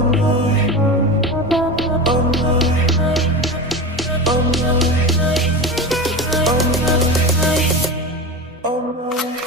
Oh,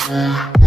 my.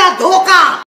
はどうか。